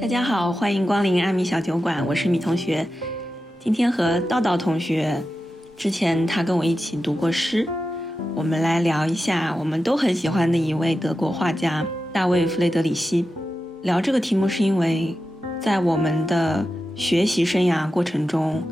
大家好，欢迎光临阿米小酒馆，我是米同学。今天和道道同学，之前他跟我一起读过诗，我们来聊一下我们都很喜欢的一位德国画家大卫·弗雷德里希。聊这个题目是因为，在我们的学习生涯过程中，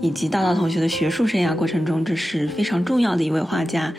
以及道道同学的学术生涯过程中，这是非常重要的一位画家，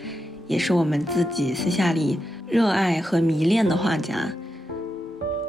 也是我们自己私下里热爱和迷恋的画家。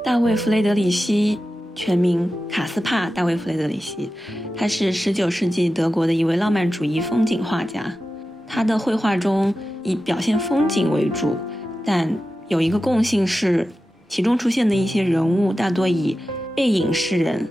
大卫·弗雷德里希，全名卡斯帕·大卫·弗雷德里希，他是19世纪德国的一位浪漫主义风景画家。他的绘画中以表现风景为主，但有一个共性是，其中出现的一些人物大多以背影示人。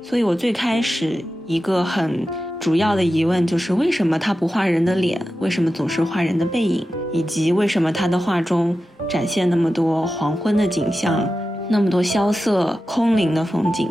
所以我最开始一个很主要的疑问就是：为什么他不画人的脸？为什么总是画人的背影？以及为什么他的画中展现那么多黄昏的景象？那么多萧瑟空灵的风景，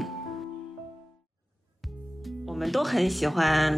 我们都很喜欢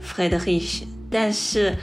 f r e d r i c h 但是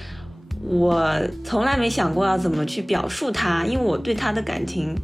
我从来没想过要怎么去表述他，因为我对他的感情，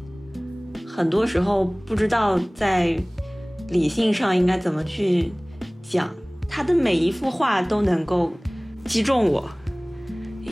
很多时候不知道在理性上应该怎么去讲。他的每一幅画都能够击中我。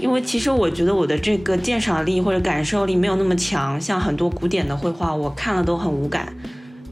因为其实我觉得我的这个鉴赏力或者感受力没有那么强，像很多古典的绘画，我看了都很无感。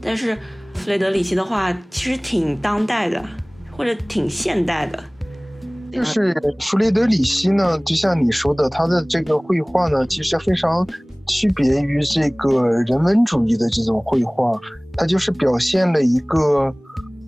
但是弗雷德里希的画其实挺当代的，或者挺现代的。就是弗雷德里希呢，就像你说的，他的这个绘画呢，其实非常区别于这个人文主义的这种绘画，他就是表现了一个，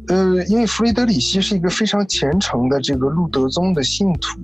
呃，因为弗雷德里希是一个非常虔诚的这个路德宗的信徒。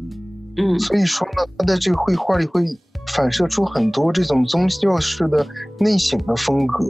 嗯，所以说呢，他在这个绘画里会反射出很多这种宗教式的内省的风格。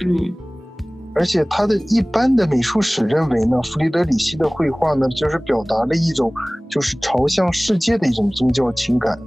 嗯，而且他的一般的美术史认为呢，弗里德里希的绘画呢，就是表达了一种就是朝向世界的一种宗教情感，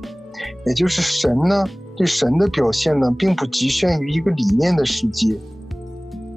也就是神呢，对神的表现呢，并不局限于一个理念的世界。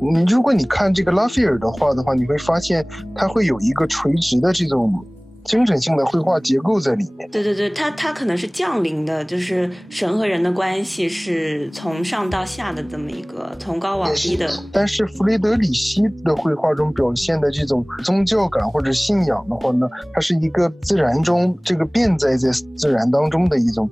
你如果你看这个拉斐尔的画的话，你会发现他会有一个垂直的这种。精神性的绘画结构在里面。对对对，它它可能是降临的，就是神和人的关系是从上到下的这么一个从高往低的。但是弗雷德里希的绘画中表现的这种宗教感或者信仰的话呢，它是一个自然中这个变在在自然当中的一种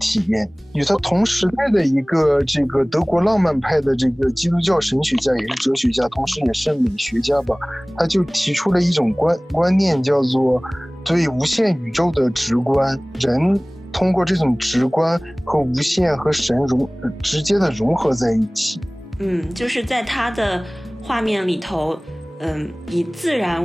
体验。与他同时代的一个这个德国浪漫派的这个基督教神学家也是哲学家，同时也是美学家吧，他就提出了一种观观念，叫做。对无限宇宙的直观，人通过这种直观和无限和神融直接的融合在一起。嗯，就是在他的画面里头，嗯，以自然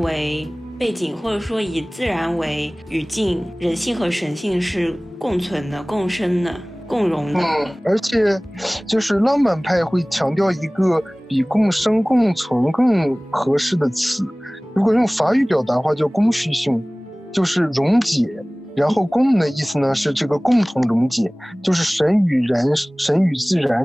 为背景，或者说以自然为语境，人性和神性是共存的、共生的、共融的。嗯，而且就是浪漫派会强调一个比共生共存更合适的词，如果用法语表达的话，叫公序性。就是溶解，然后共的意思呢是这个共同溶解，就是神与人、神与自然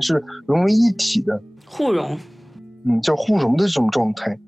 是融为一体的，互融，嗯，叫互融的这种状态。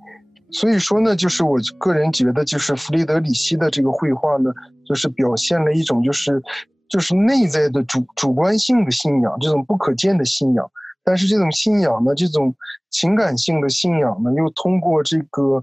所以说呢，就是我个人觉得，就是弗雷德里希的这个绘画呢，就是表现了一种就是就是内在的主主观性的信仰，这种不可见的信仰。但是这种信仰呢，这种情感性的信仰呢，又通过这个。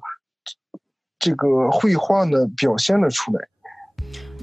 这个绘画呢，表现了出来。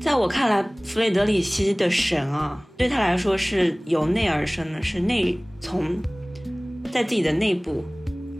在我看来，弗雷德里希的神啊，对他来说是由内而生的，是内从在自己的内部，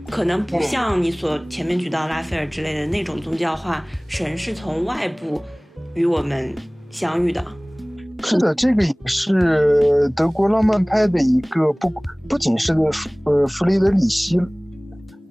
可能不像你所前面举到拉斐尔之类的那种宗教化，神是从外部与我们相遇的。是的，这个也是德国浪漫派的一个不不仅是呃弗雷德里希。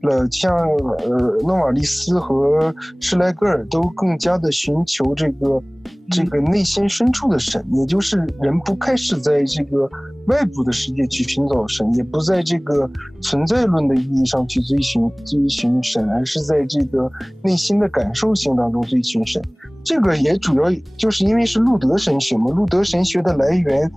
了，像呃诺瓦利斯和施莱格尔都更加的寻求这个这个内心深处的神，也就是人不开始在这个外部的世界去寻找神，也不在这个存在论的意义上去追寻追寻神，而是在这个内心的感受性当中追寻神。这个也主要就是因为是路德神学嘛，路德神学的来源。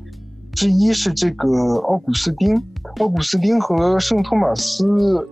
之一是这个奥古斯丁，奥古斯丁和圣托马斯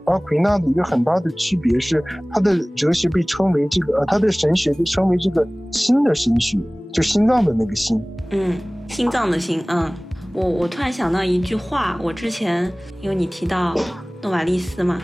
阿奎那的一个很大的区别是，他的哲学被称为这个，呃，他的神学被称为这个心的神学，就心脏的那个心。嗯，心脏的心。嗯，我我突然想到一句话，我之前因为你提到诺瓦利斯嘛，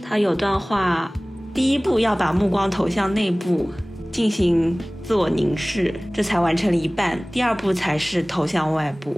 他有段话，第一步要把目光投向内部，进行自我凝视，这才完成了一半。第二步才是投向外部，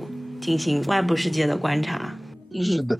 进行外部世界的观察。是的，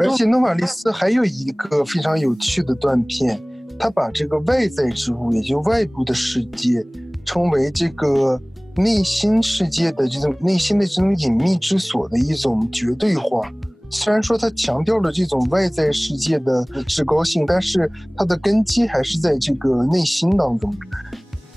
而且诺瓦利斯还有一个非常有趣的断片，他把这个外在之物，也就外部的世界，称为这个内心世界的这种内心的这种隐秘之所的一种绝对化。虽然说他强调了这种外在世界的至高性，但是它的根基还是在这个内心当中。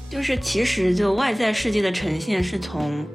就是其实就外在世界的呈现是从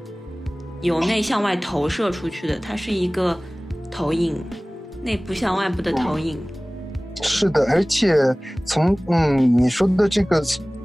由内向外投射出去的，它是一个投影，内部向外部的投影。是的，而且从嗯你说的这个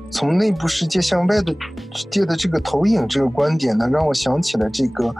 从内部世界向外的世界的这个投影这个观点呢，让我想起了这个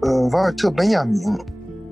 呃瓦尔特本雅明。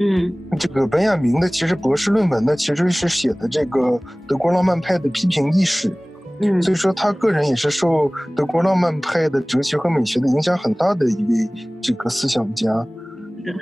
嗯，这个本雅明的其实博士论文呢，其实是写的这个德国浪漫派的批评意识。嗯，所以说他个人也是受德国浪漫派的哲学和美学的影响很大的一位这个思想家。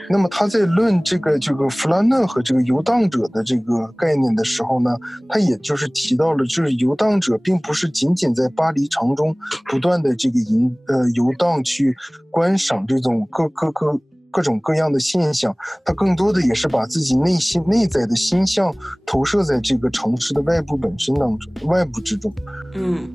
那么他在论这个这个弗兰嫩和这个游荡者的这个概念的时候呢，他也就是提到了，就是游荡者并不是仅仅在巴黎城中不断的这个游呃游荡去观赏这种各各各。各种各样的现象，它更多的也是把自己内心内在的心象投射在这个城市的外部本身当中，外部之中。嗯，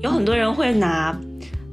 有很多人会拿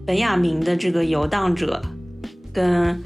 本雅明的这个游荡者，跟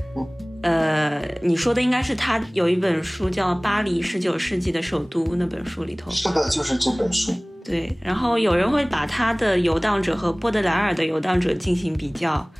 呃你说的应该是他有一本书叫《巴黎十九世纪的首都》那本书里头。是的，就是这本书。对，然后有人会把他的游荡者和波德莱尔的游荡者进行比较。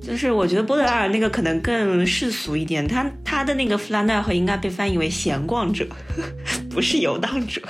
就是我觉得波德莱尔那个可能更世俗一点，他他的那个弗拉奈尔应该被翻译为闲逛者，不是游荡者。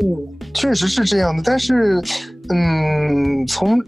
嗯，确实是这样的，但是，嗯，从。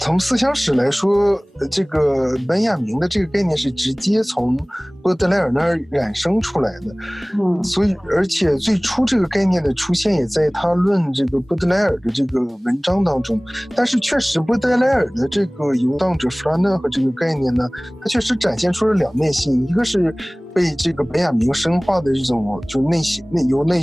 从思想史来说，这个本雅明的这个概念是直接从波德莱尔那儿衍生出来的。嗯，所以而且最初这个概念的出现也在他论这个波德莱尔的这个文章当中。但是确实，波德莱尔的这个游荡者弗拉讷和这个概念呢，它确实展现出了两面性，一个是被这个本雅明深化的这种就内心内由内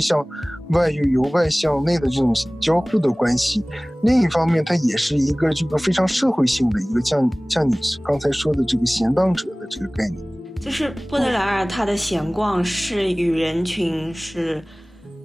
向。外又由外向内的这种交互的关系，另一方面，它也是一个这个非常社会性的一个像像你刚才说的这个闲荡者的这个概念。就是波德莱尔他的闲逛是与人群是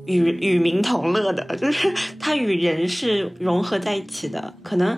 与与民同乐的，就是他与人是融合在一起的。可能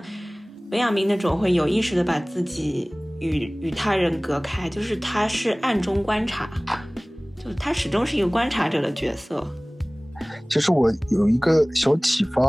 本雅明那种会有意识的把自己与与他人隔开，就是他是暗中观察，就他始终是一个观察者的角色。其实我有一个小启发，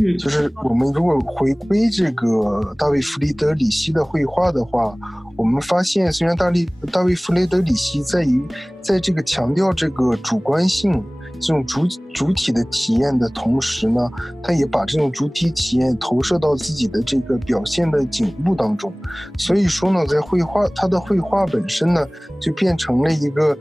嗯，就是我们如果回归这个大卫弗雷德里希的绘画的话，我们发现虽然大力大卫弗雷德里希在于在这个强调这个主观性这种主主体的体验的同时呢，他也把这种主体体验投射到自己的这个表现的景物当中，所以说呢，在绘画他的绘画本身呢，就变成了一个。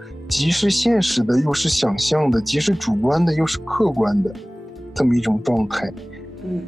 既是现实的，又是想象的；既是主观的，又是客观的，这么一种状态。嗯，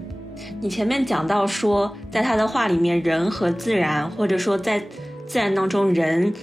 你前面讲到说，在他的画里面，人和自然，或者说在自然当中，人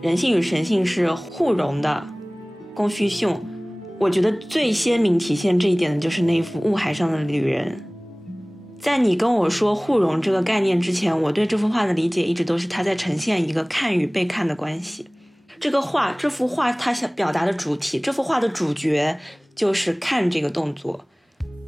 人性与神性是互融的。供需性，我觉得最鲜明体现这一点的就是那一幅雾海上的旅人。在你跟我说互融这个概念之前，我对这幅画的理解一直都是他在呈现一个看与被看的关系。这个画，这幅画，它想表达的主体，这幅画的主角就是看这个动作，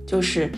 就是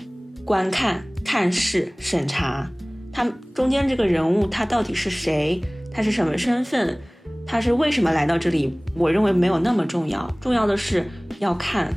观看、看视、审查。他中间这个人物，他到底是谁？他是什么身份？他是为什么来到这里？我认为没有那么重要，重要的是要看。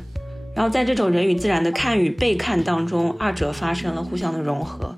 然后在这种人与自然的看与被看当中，二者发生了互相的融合。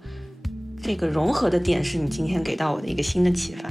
这个融合的点是你今天给到我的一个新的启发。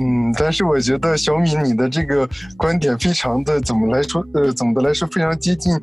嗯，但是我觉得小米你的这个观点非常的怎么来说？呃，总的来说非常接近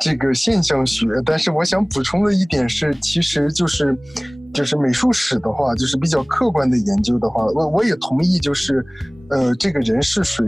这个现象学。但是我想补充的一点是，其实就是就是美术史的话，就是比较客观的研究的话，我我也同意，就是呃，这个人是谁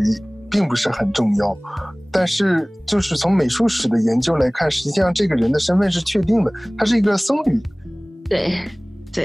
并不是很重要。但是就是从美术史的研究来看，实际上这个人的身份是确定的，他是一个僧侣。对。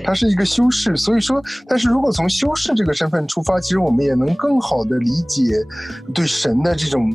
它是一个修饰，所以说，但是如果从修饰这个身份出发，其实我们也能更好的理解对神的这种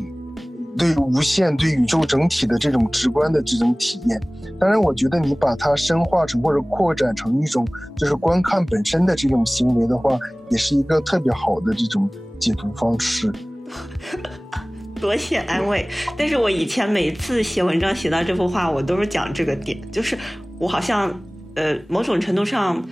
对无限、对宇宙整体的这种直观的这种体验。当然，我觉得你把它深化成或者扩展成一种就是观看本身的这种行为的话，也是一个特别好的这种解读方式。多谢安慰，但是我以前每次写文章写到这幅画，我都是讲这个点，就是我好像呃某种程度上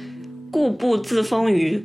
固步自封于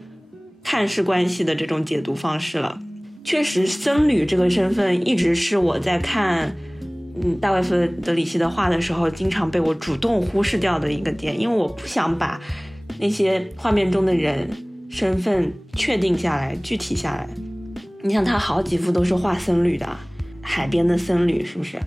探视关系的这种解读方式了。确实，僧侣这个身份一直是我在看嗯大卫弗德里希的画的时候，经常被我主动忽视掉的一个点，因为我不想把那些画面中的人身份确定下来、具体下来。你想，他好几幅都是画僧侣的，海边的僧侣，是不是？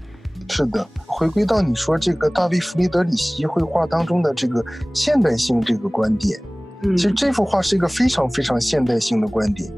是的。回归到你说这个大卫弗里德里希绘画当中的这个现代性这个观点，嗯，其实这幅画是一个非常非常现代性的观点。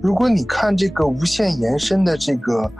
如果你看这个无限延伸的这个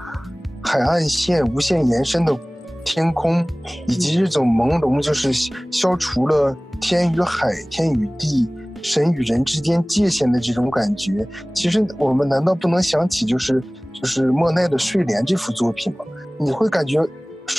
海岸线，无限延伸的天空，以及这种朦胧，就是消除了天与海、天与地。神与人之间界限的这种感觉，其实我们难道不能想起就是就是莫奈的睡莲这幅作品吗？你会感觉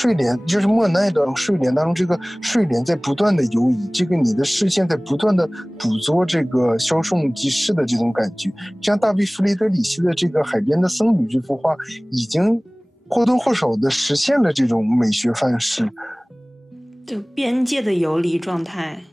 睡莲就是莫奈的睡莲当中，这个睡莲在不断的游移，这个你的视线在不断的捕捉这个消送即逝的这种感觉。像大卫弗雷德里希的这个海边的僧侣这幅画，已经或多或少的实现了这种美学范式，就边界的游离状态。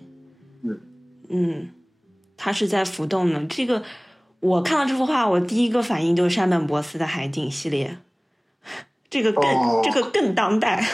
嗯嗯。它是在浮动的。这个我看到这幅画，我第一个反应就是山本博斯的海景系列，这个更这个更当代，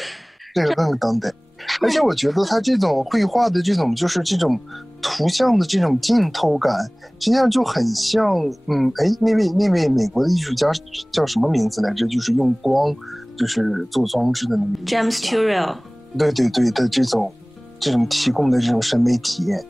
这个更当代。而且我觉得他这种绘画的这种就是这种图像的这种浸透感，实际上就很像，嗯，哎，那位那位美国的艺术家叫什么名字来着？就是用光就是做装置的那个 James Turrell。对对对的这种这种提供的这种审美体验。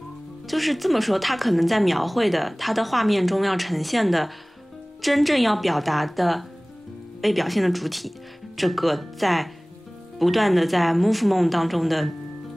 就是这么说，他可能在描绘的他的画面中要呈现的，真正要表达的被表现的主体，这个在不断的在 movement 当中的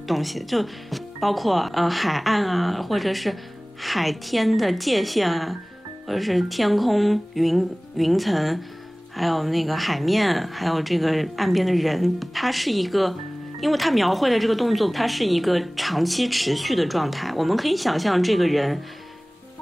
东西，就包括呃海岸啊，或者是海天的界限啊，或者是天空云云层，还有那个海面，还有这个岸边的人，它是一个。因为他描绘的这个动作，它是一个长期持续的状态。我们可以想象，这个人、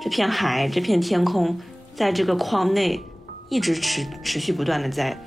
这片海、这片天空，在这个框内一直持持续不断的在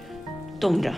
动着。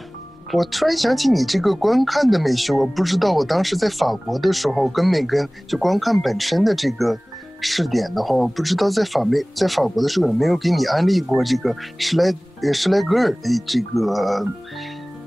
我突然想起你这个观看的美学，我不知道我当时在法国的时候，跟美跟就观看本身的这个试点的话，我不知道在法美在法国的时候有没有给你安利过这个施莱呃施莱格尔的这个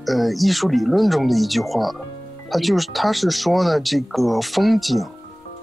呃艺术理论中的一句话。他就是，他是说呢，这个风景，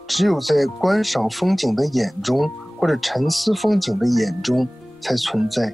只有在观赏风景的眼中，或者沉思风景的眼中才存在，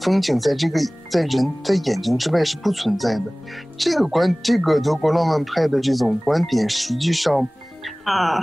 风景在这个在人在眼睛之外是不存在的。这个观，这个德国浪漫派的这种观点，实际上，啊，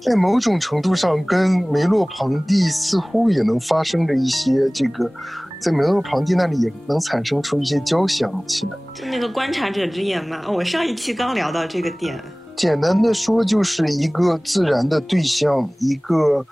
在某种程度上跟梅洛庞蒂似乎也能发生着一些这个。在梅洛庞蒂那里也能产生出一些交响起来，就那个观察者之眼嘛。我上一期刚聊到这个点。简单的说，就是一个自然的对象，一个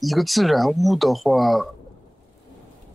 一个自然物的话，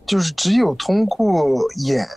就是只有通过眼，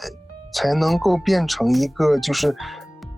才能够变成一个就是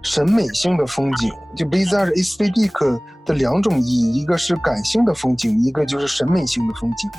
审美性的风景。就 b i z a r r aesthetic 的两种意义，一个是感性的风景，一个就是审美性的风景。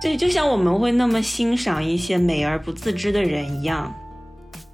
对，就像我们会那么欣赏一些美而不自知的人一样，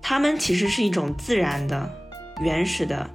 他们其实是一种自然的、原始的，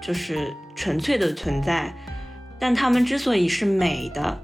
就是纯粹的存在。但他们之所以是美的，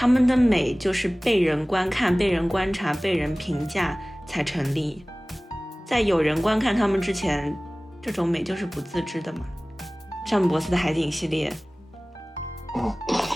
他们的美就是被人观看、被人观察、被人评价才成立。在有人观看他们之前，这种美就是不自知的嘛。詹姆伯斯的海景系列，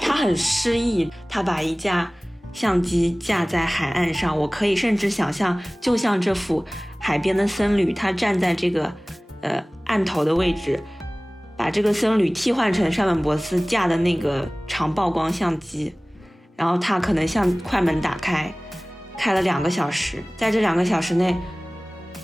他很诗意，他把一架。相机架在海岸上，我可以甚至想象，就像这幅海边的僧侣，他站在这个呃岸头的位置，把这个僧侣替换成山本博斯架的那个长曝光相机，然后他可能像快门打开，开了两个小时，在这两个小时内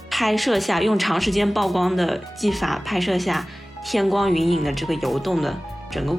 拍摄下用长时间曝光的技法拍摄下天光云影的这个游动的整个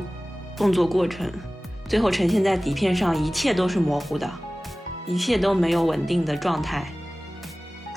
动作过程。最后呈现在底片上，一切都是模糊的，一切都没有稳定的状态。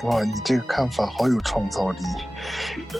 哇，你这个看法好有创造力！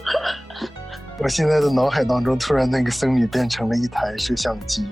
我现在的脑海当中突然那个僧侣变成了一台摄像机。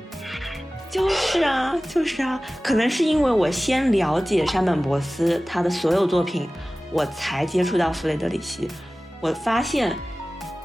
就是啊，就是啊，可能是因为我先了解山本博斯他的所有作品，我才接触到弗雷德里希。我发现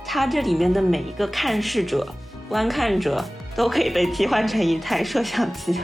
他这里面的每一个看视者、观看者都可以被替换成一台摄像机，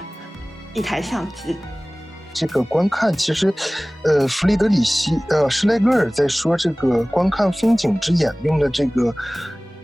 一台相机。这个观看其实，呃，弗里德里希，呃，施莱格尔在说这个观看风景之眼用的这个，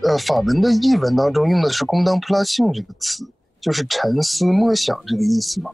呃，法文的译文当中用的是“宫当普拉性”这个词，就是沉思默想这个意思嘛。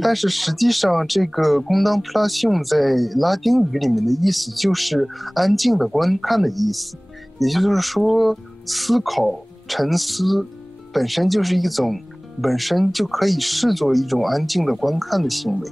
但是实际上，这个“宫当普拉性”在拉丁语里面的意思就是安静的观看的意思，也就是说，思考、沉思本身就是一种，本身就可以视作一种安静的观看的行为。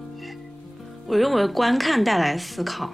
我认为观看带来思考，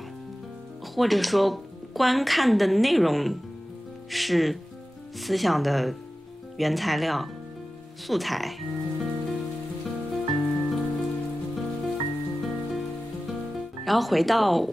或者说观看的内容是思想的原材料、素材。然后回到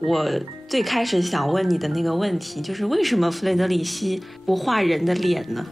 我最开始想问你的那个问题，就是为什么弗雷德里希不画人的脸呢？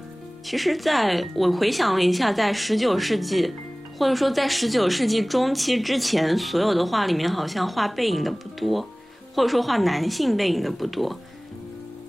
其实，在我回想了一下，在十九世纪。或者说，在十九世纪中期之前，所有的画里面好像画背影的不多，或者说画男性背影的不多，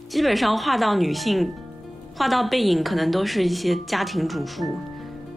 基本上画到女性，画到背影可能都是一些家庭主妇，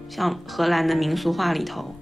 像荷兰的民俗画里头，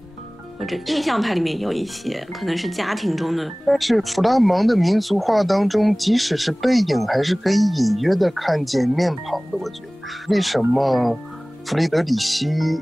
或者印象派里面有一些可能是家庭中的。但是弗拉芒的民俗画当中，即使是背影，还是可以隐约的看见面庞的。我觉得，为什么弗里德里希？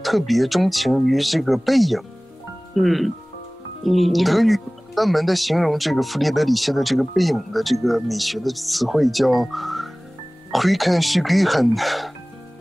特别钟情于这个背影，嗯，你你德语专门的形容这个弗里德里希的这个背影的这个美学的词汇叫“ k e n s h i g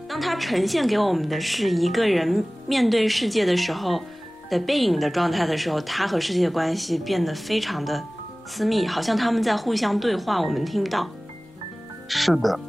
当他呈现给我们的是一个人面对世界的时候的背影的状态的时候，他和世界关系变得非常的私密，好像他们在互相对话，我们听不到。是的。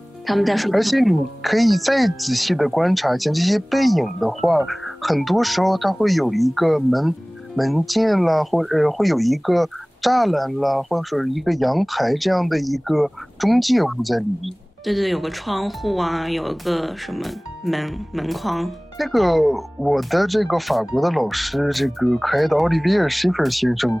他们在说，而且你可以再仔细的观察一下这些背影的话，很多时候它会有一个门门键啦，或者会有一个栅栏啦，或者说一个阳台这样的一个中介物在里面。对对，有个窗户啊，有一个什么门门框。这个我的这个法国的老师，这个可爱的奥利维尔·希弗先生，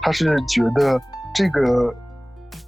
他是觉得这个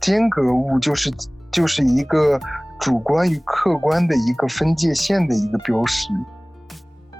间隔物就是就是一个。主观与客观的一个分界线的一个标识，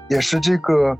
也是这个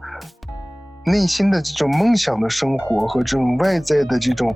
内心的这种梦想的生活和这种外在的这种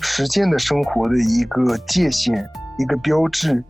实践的生活的一个界限、一个标志。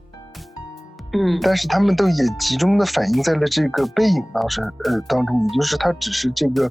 嗯，但是他们都也集中的反映在了这个背影当中，呃，当中，也就是它只是这个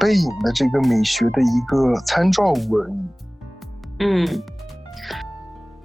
背影的这个美学的一个参照物而已。嗯，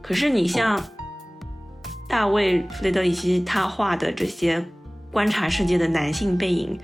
可是你像。大卫·弗雷德里希他画的这些观察世界的男性背影，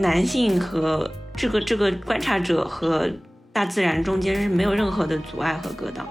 男性和这个这个观察者和大自然中间是没有任何的阻碍和隔挡。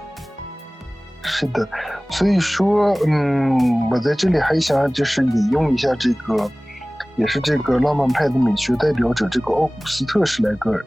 是的，所以说，嗯，我在这里还想就是引用一下这个，也是这个浪漫派的美学代表者这个奥古斯特·施莱格尔，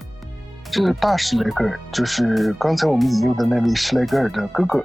这个大施莱格尔就是刚才我们引用的那位施莱格尔的哥哥。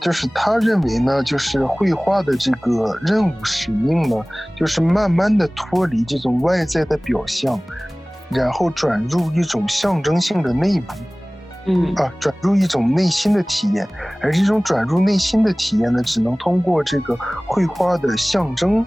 就是他认为呢，就是绘画的这个任务使命呢，就是慢慢的脱离这种外在的表象，然后转入一种象征性的内部，嗯啊，转入一种内心的体验，而这种转入内心的体验呢，只能通过这个绘画的象征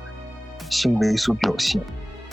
行为所表现。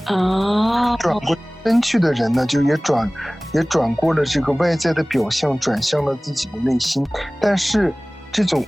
啊，转过身去的人呢，就也转，也转过了这个外在的表象，转向了自己的内心，但是。这种，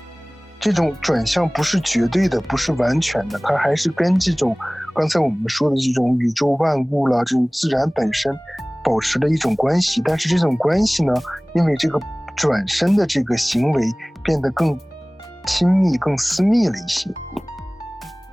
这种转向不是绝对的，不是完全的，它还是跟这种刚才我们说的这种宇宙万物啦，这种自然本身保持了一种关系。但是这种关系呢，因为这个转身的这个行为变得更亲密、更私密了一些。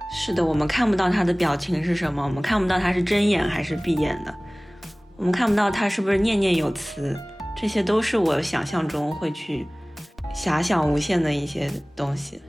是的，我们看不到他的表情是什么，我们看不到他是睁眼还是闭眼的，我们看不到他是不是念念有词，这些都是我想象中会去。遐想无限的一些东西。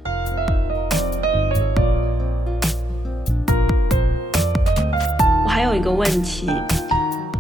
我还有一个问题，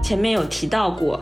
前面有提到过，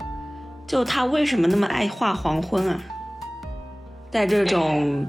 就他为什么那么爱画黄昏啊？在这种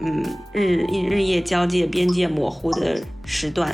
嗯日日夜交界、边界模糊的时段，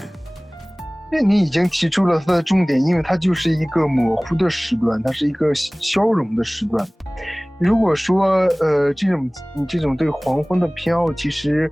那你已经提出了它的重点，因为它就是一个模糊的时段，它是一个消融的时段。如果说呃这种这种对黄昏的偏好，其实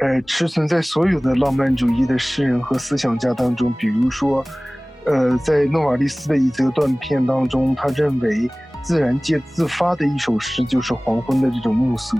呃持存在所有的浪漫主义的诗人和思想家当中，比如说。呃，在诺瓦利斯的一则断片当中，他认为自然界自发的一首诗就是黄昏的这种暮色。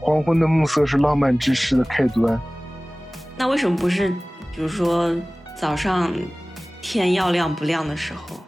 黄昏的暮色是浪漫之诗的开端。那为什么不是，比如说早上天要亮不亮的时候？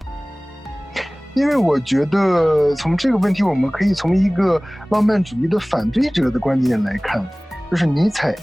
因为我觉得从这个问题，我们可以从一个浪漫主义的反对者的观点来看，就是尼采。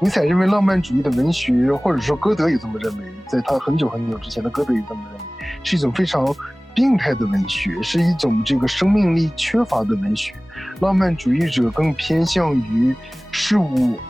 尼采认为浪漫主义的文学，或者说歌德也这么认为，在他很久很久之前的歌德也这么认为，是一种非常病态的文学，是一种这个生命力缺乏的文学。浪漫主义者更偏向于事物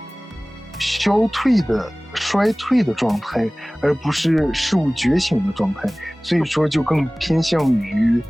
消退的衰退的状态，而不是事物觉醒的状态，所以说就更偏向于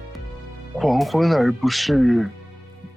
黄昏，而不是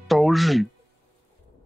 朝日。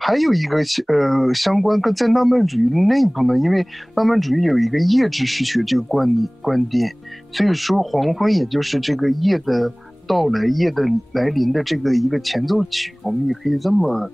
还有一个呃相关跟在浪漫主义内部呢，因为浪漫主义有一个夜之诗学这个观观点，所以说黄昏也就是这个夜的到来、夜的来临的这个一个前奏曲，我们也可以这么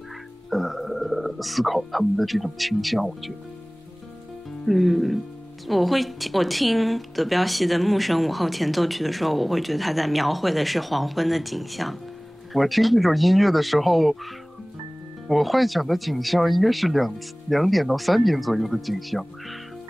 呃思考他们的这种倾向，我觉得。嗯，我会听我听德彪西的《牧神午后》前奏曲的时候，我会觉得他在描绘的是黄昏的景象。我听这首音乐的时候。我幻想的景象应该是两两点到三点左右的景象，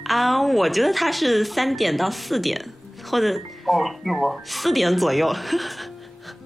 啊，我觉得它是三点到四点，或者哦，是吗？四点左右。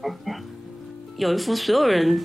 有一幅所有人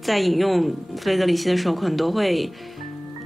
在引用弗雷德里希的时候可能都会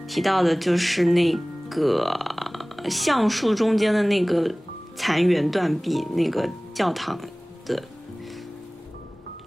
提到的，就是那个橡树中间的那个残垣断壁，那个教堂的。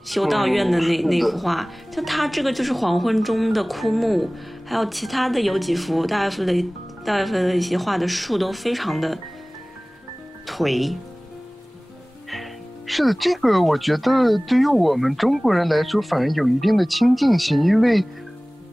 修道院的那那幅画，就他这个就是黄昏中的枯木，还有其他的有几幅大卫弗雷大卫弗雷的一些画的树都非常的颓。是的，这个我觉得对于我们中国人来说反而有一定的亲近性，因为，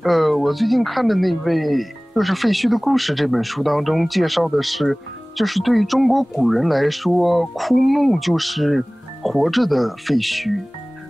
呃，我最近看的那位就是《废墟的故事》这本书当中介绍的是，就是对于中国古人来说，枯木就是活着的废墟。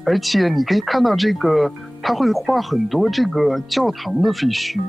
而且你可以看到，这个他会画很多这个教堂的废墟，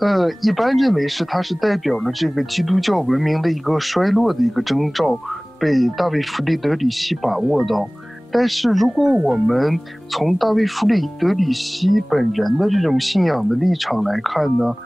呃，一般认为是它是代表了这个基督教文明的一个衰落的一个征兆，被大卫·弗里德里希把握到。但是如果我们从大卫·弗里德里希本人的这种信仰的立场来看呢，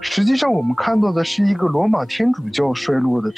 实际上我们看到的是一个罗马天主教衰落的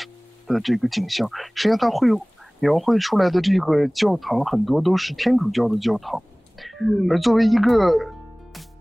的这个景象。实际上，它会。描绘出来的这个教堂很多都是天主教的教堂，而作为一个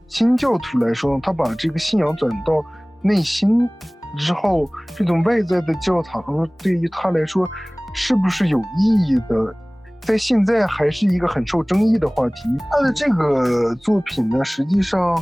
新教徒来说，他把这个信仰转到内心之后，这种外在的教堂对于他来说是不是有意义的，在现在还是一个很受争议的话题。他的这个作品呢，实际上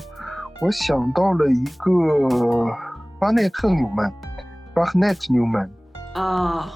我想到了一个巴内特纽曼，巴赫奈特纽曼啊。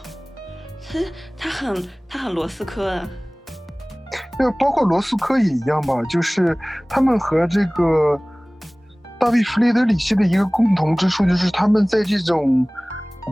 他他很他很罗斯科的，那包括罗斯科也一样吧，就是他们和这个大卫弗雷德里希的一个共同之处，就是他们在这种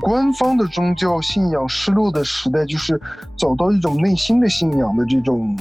官方的宗教信仰失落的时代，就是找到一种内心的信仰的这种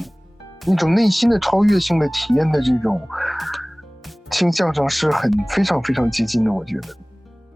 一种内心的超越性的体验的这种倾向上是很非常非常接近的，我觉得。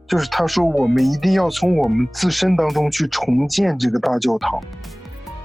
就是他说，我们一定要从我们自身当中去重建这个大教堂。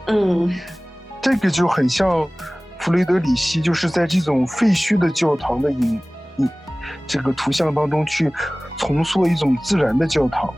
嗯，这个就很像弗雷德里希，就是在这种废墟的教堂的影影这个图像当中去重塑一种自然的教堂。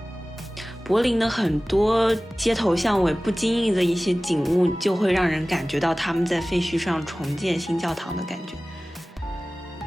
柏林的很多街头巷尾不经意的一些景物，就会让人感觉到他们在废墟上重建新教堂的感觉。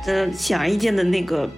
这显而易见的那个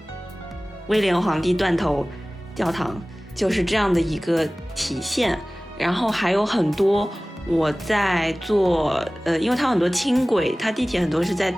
威廉皇帝断头。教堂就是这样的一个体现，然后还有很多我在坐，呃，因为它很多轻轨，它地铁很多是在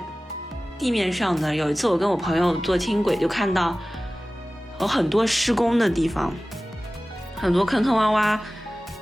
地面上的。有一次我跟我朋友坐轻轨，就看到有很多施工的地方，很多坑坑洼洼，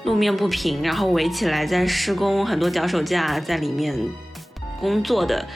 路面不平，然后围起来在施工，很多脚手架在里面工作的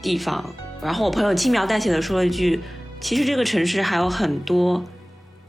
地方。然后我朋友轻描淡写的说了一句：“其实这个城市还有很多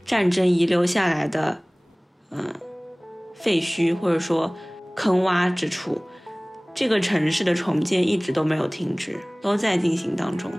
战争遗留下来的，嗯，废墟或者说坑洼之处。这个城市的重建一直都没有停止，都在进行当中。”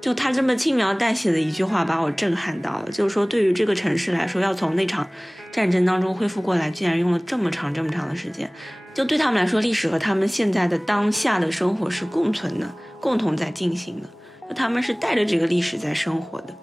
就他这么轻描淡写的一句话，把我震撼到了。就是说，对于这个城市来说，要从那场战争当中恢复过来，竟然用了这么长、这么长的时间。就对他们来说，历史和他们现在的当下的生活是共存的，共同在进行的。就他们是带着这个历史在生活的。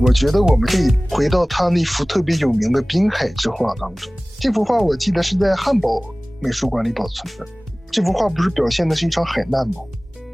我觉得我们可以回到他那幅特别有名的滨海之画当中。这幅画我记得是在汉堡美术馆里保存的。这幅画不是表现的是一场海难吗？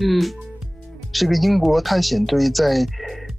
嗯，是个英国探险队在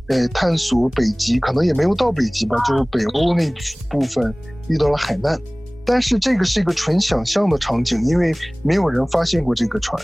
呃探索北极，可能也没有到北极吧，就是北欧那部分遇到了海难。但是这个是一个纯想象的场景，因为没有人发现过这个船，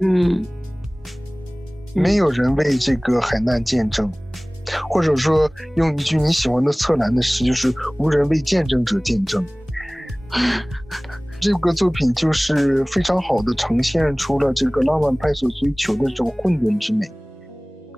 嗯，没有人为这个海难见证。或者说，用一句你喜欢的策兰的诗，就是“无人为见证者见证”。这个作品就是非常好的呈现出了这个浪漫派所追求的这种混沌之美。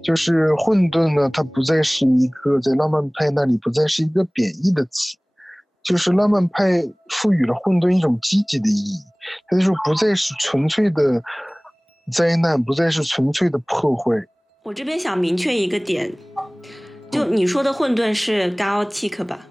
就是混沌呢，它不再是一个在浪漫派那里不再是一个贬义的词，就是浪漫派赋予了混沌一种积极的意义。它就是不再是纯粹的灾难，不再是纯粹的破坏。我这边想明确一个点。就你说的混沌是 Gothic 吧？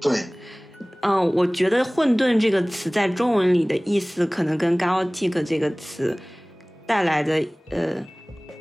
对。嗯，我觉得混沌这个词在中文里的意思，可能跟 Gothic 这个词带来的呃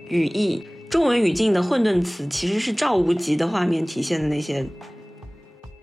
语义，中文语境的混沌词其实是赵无极的画面体现的那些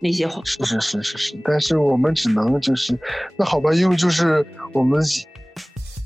那些话。是是是是是，但是我们只能就是那好吧，因为就是我们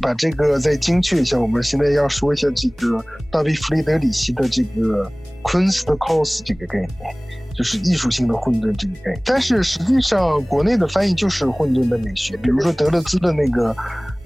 把这个再精确一下，我们现在要说一下这个大卫弗雷德里希的这个。Kunsthaus 这个概念，就是艺术性的混沌这一概念。但是实际上，国内的翻译就是混沌的美学。比如说德勒兹的那个，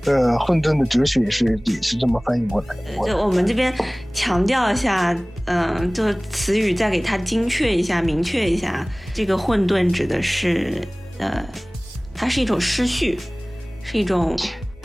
呃，混沌的哲学也是也是这么翻译过来的。就我们这边强调一下，嗯，就是词语再给它精确一下、明确一下。这个混沌指的是，呃，它是一种失序，是一种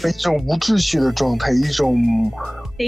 一种无秩序的状态，一种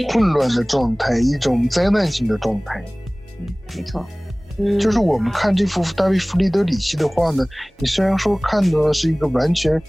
混乱的状态，一种灾难性的状态。嗯没错，嗯，就是我们看这幅大卫弗里德里希的画呢，你虽然说看到的是一个完全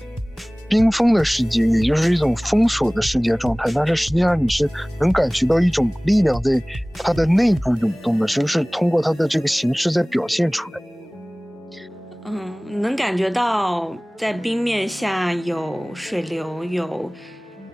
冰封的世界，也就是一种封锁的世界状态，但是实际上你是能感觉到一种力量在它的内部涌动的，是不是通过它的这个形式在表现出来？嗯，能感觉到在冰面下有水流，有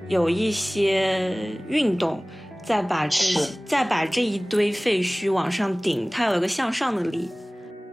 有一些运动。再把这再把这一堆废墟往上顶，它有一个向上的力，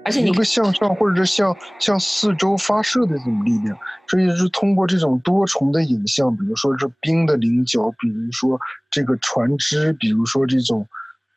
而且你有个向上或者是向向四周发射的这种力量，所以是通过这种多重的影像，比如说是冰的棱角，比如说这个船只，比如说这种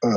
呃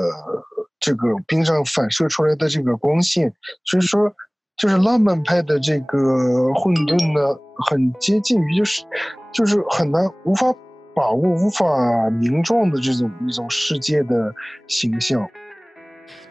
这个冰上反射出来的这个光线，所以说就是浪漫派的这个混沌呢，很接近于就是就是很难无法。把握无法名状的这种一种世界的形象，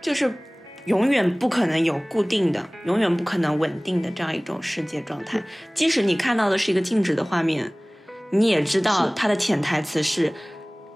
就是永远不可能有固定的、永远不可能稳定的这样一种世界状态。即使你看到的是一个静止的画面，你也知道它的潜台词是：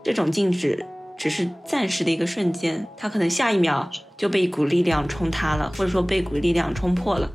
这种静止只是暂时的一个瞬间，它可能下一秒就被一股力量冲塌了，或者说被一股力量冲破了。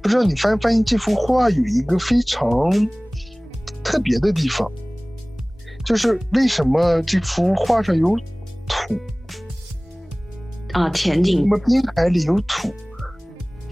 不知道你发发现这幅画有一个非常特别的地方。就是为什么这幅画上有土啊？田景？什么滨海里有土？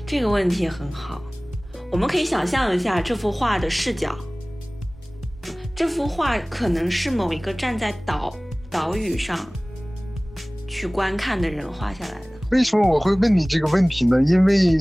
这个问题很好，我们可以想象一下这幅画的视角。这幅画可能是某一个站在岛岛屿上去观看的人画下来的。为什么我会问你这个问题呢？因为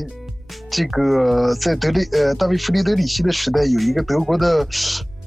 这个在德里呃大卫弗里德里希的时代，有一个德国的。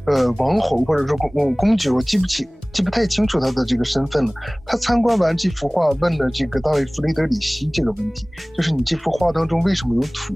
呃，王侯或者说公公公爵，我记不起，记不太清楚他的这个身份了。他参观完这幅画，问了这个大卫弗雷德里希这个问题，就是你这幅画当中为什么有土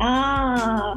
啊？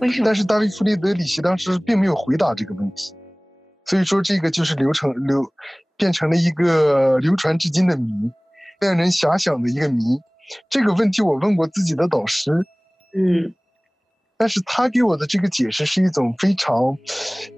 为什么？但是大卫弗雷德里希当时并没有回答这个问题，所以说这个就是流程流变成了一个流传至今的谜，让人遐想的一个谜。这个问题我问过自己的导师，嗯但是他给我的这个解释是一种非常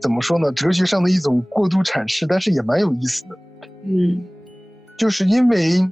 怎么说呢，哲学上的一种过度阐释，但是也蛮有意思的。嗯就是因为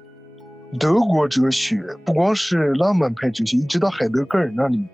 德国哲学不光是浪漫派哲学，一直到海德格尔那里，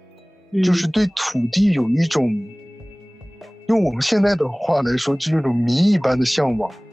嗯，就是对土地有一种，用我们现在的话来说，就是一种谜一般的向往。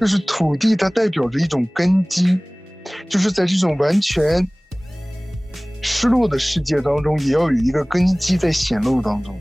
就是土地，它代表着一种根基，就是在这种完全失落的世界当中，也要有一个根基在显露当中。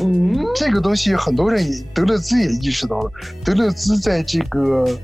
嗯这个东西很多人也德勒兹也意识到了。德勒兹在这个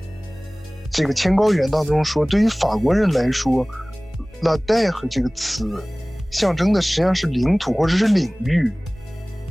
这个《千高原》当中说，对于法国人来说，“la terre” 这个词象征的实际上是领土或者是领域，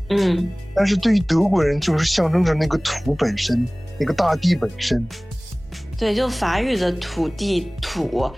嗯但是对于德国人就是象征着那个土本身，那个大地本身。对，就法语的土地土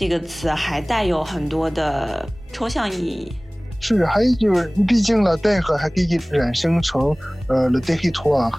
这个词还带有很多的抽象意义。是，还有就是，毕竟 “la terre” 还可以衍生成呃 “le territoire”，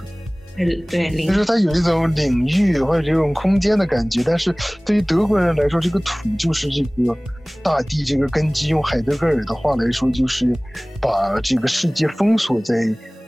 对对，就是它有一种领域或者这种空间的感觉，但是对于德国人来说，这个土就是这个大地这个根基。用海德格尔的话来说，就是把这个世界封锁在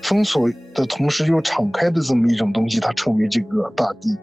封锁的同时又敞开的这么一种东西，它称为这个大地，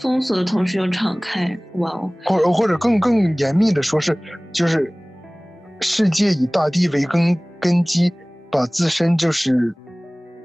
封锁的同时又敞开。哇哦，或者或者更更严密的说是，就是世界以大地为根根基，把自身就是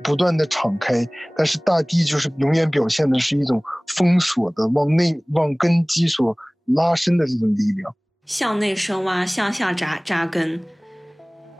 不断的敞开，但是大地就是永远表现的是一种封锁的往内往根基所拉伸的这种力量。向内深挖，向下扎扎根，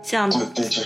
向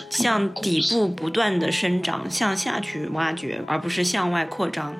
向底部不断的生长，向下去挖掘，而不是向外扩张、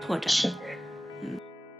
拓展。是。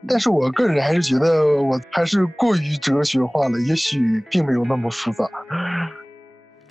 但是我个人还是觉得我还是过于哲学化了，也许并没有那么复杂。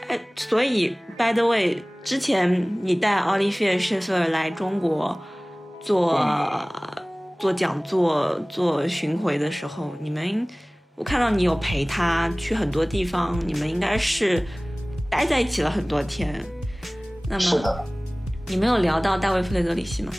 哎，所以，by the way，之前你带奥利菲尔·谢菲尔来中国做、做讲座、做巡回的时候，你们我看到你有陪他去很多地方，你们应该是待在一起了很多天。那么，的，你们有聊到大卫·弗雷德里希吗？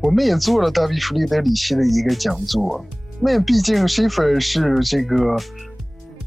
我们也做了大卫·弗里德里希的一个讲座。那毕竟 Schiffer 是这个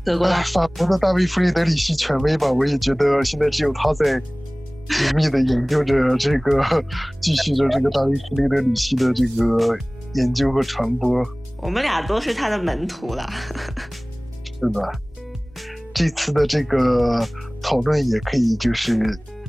德国法国的大卫·弗里德里希权威吧，我也觉得现在只有他在紧密的研究着这个，继续着这个大卫·弗里德里希的这个研究和传播。我们俩都是他的门徒了。是的，这次的这个讨论也可以就是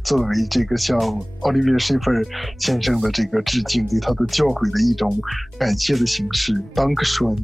作为这个向奥利维·谢菲尔先生的这个致敬，对他的教诲的一种感谢的形式。，Dankshun。